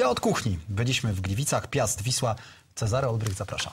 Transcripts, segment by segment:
Ja od kuchni. Byliśmy w Gliwicach, Piast, Wisła. Cezary Olbrych zaprasza.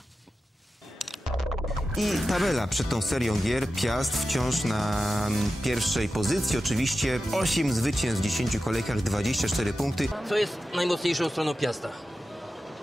I tabela przed tą serią gier. Piast wciąż na pierwszej pozycji. Oczywiście 8 zwycięstw w 10 kolejkach, 24 punkty. Co jest najmocniejszą stroną Piasta?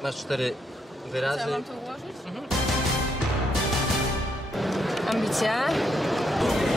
Masz cztery wyrazy. Mam to ułożyć? Ambicja.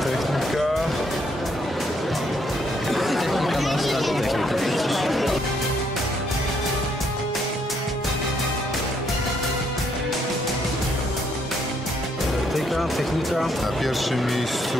Technika. Technika, technika. Na pierwszym miejscu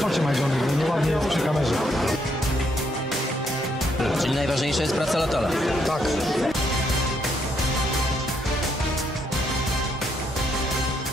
Chodźcie, moje żony, bo nieładnie jest przy kamerze. Czyli najważniejsza jest praca Latala. Tak.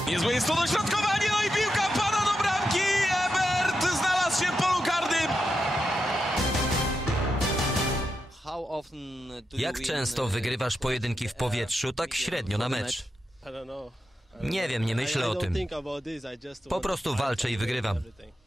Niezłe jest to dośrodkowanie, no i piłka pada do bramki. Ebert znalazł się w polu karnym. Jak często wygrywasz pojedynki w powietrzu, tak średnio na mecz? Nie wiem, nie myślę o tym. Po prostu walczę i wygrywam.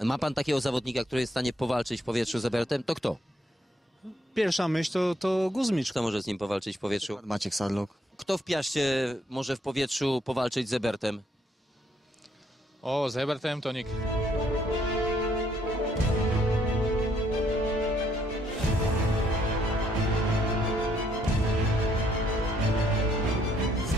Ma pan takiego zawodnika, który jest w stanie powalczyć w powietrzu z Ebertem? To kto? Pierwsza myśl to, to Guzmicz. Kto może z nim powalczyć w powietrzu? Maciek Sadluk. Kto w Piaście może w powietrzu powalczyć z Ebertem? O, z Ebertem to nikt.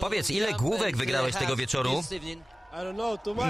Powiedz, ile główek wygrałeś tego wieczoru?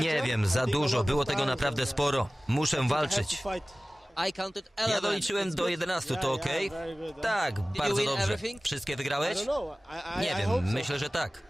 Nie wiem, za dużo. Było tego naprawdę sporo. Muszę walczyć. Ja doliczyłem do 11, to ok? Tak, bardzo dobrze. Wszystkie wygrałeś? Nie wiem, myślę, że tak.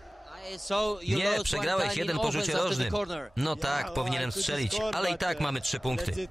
Nie, przegrałeś jeden po rzucie rożnym. No tak, powinienem strzelić, ale i tak mamy trzy punkty.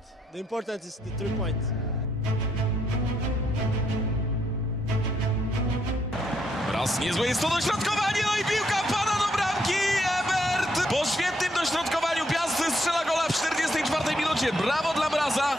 Raz niezłe jest to dośrodkowanie, no i piłka pada do bramki. Ebert po świetnym dośrodkowaniu Piast strzela gola w 44 minucie. Brawo dla Mraza.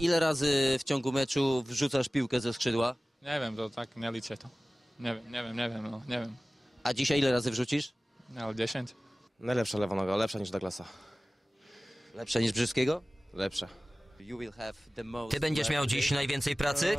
Ile razy w ciągu meczu wrzucasz piłkę ze skrzydła? Nie wiem, to tak nie liczę to. Nie wiem, nie wiem, nie wiem, no, nie wiem. A dzisiaj ile razy wrzucisz? Ale 10. Najlepsza lewa noga, lepsza niż Douglasa. Lepsze niż Brzyskiego? Lepsza. Ty będziesz miał dziś najwięcej pracy?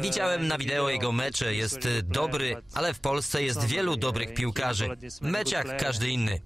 Widziałem na wideo jego mecze, jest dobry, ale w Polsce jest wielu dobrych piłkarzy. Mecz jak każdy inny.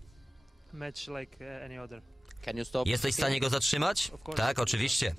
Jesteś w stanie go zatrzymać? Tak, oczywiście.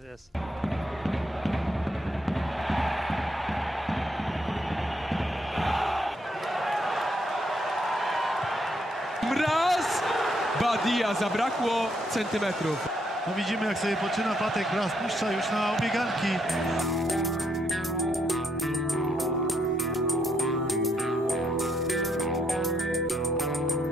Mraz! Badia zabrakło centymetrów. No widzimy jak sobie poczyna Patek raz puszcza już na obieganki.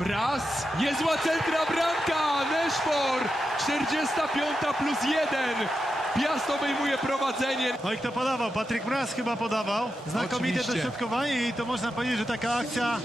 Mraz! Niezła centra bramka! Neszpor! 45 plus 1. Piast obejmuje prowadzenie. No i kto podawał? Patryk Mraz chyba podawał. Znakomite Oczywiście. dośrodkowanie i to można powiedzieć, że taka akcja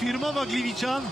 firmowa Gliwiczan.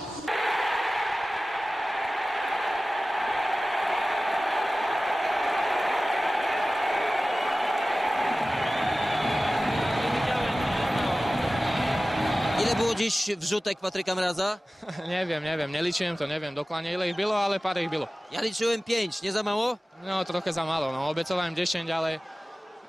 Ile było dziś wrzutek Patryka Mraza? Nie wiem, nie wiem, nie liczyłem to, nie wiem dokładnie ile ich było, ale parę ich było. Ja liczyłem pięć, nie za mało? No, trochę za mało, no, obiecałem 10, ale,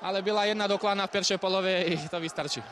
ale była jedna dokładna w pierwszej połowie i to wystarczy.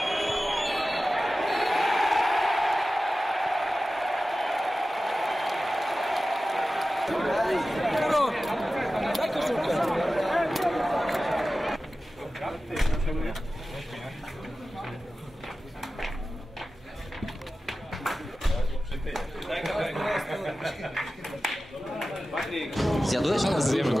Zjadłeś? Zjemy go.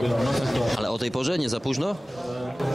Ale o tej porze, nie za późno?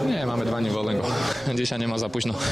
Nie, mamy dwa dni wolnego. Dzisiaj nie ma za późno.